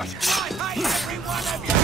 I hi, every one of you!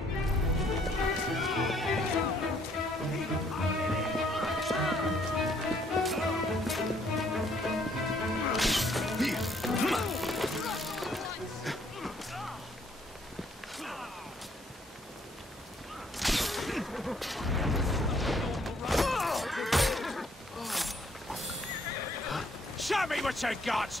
Show me what you got!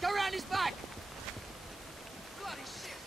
Go round his back! Bloody shit!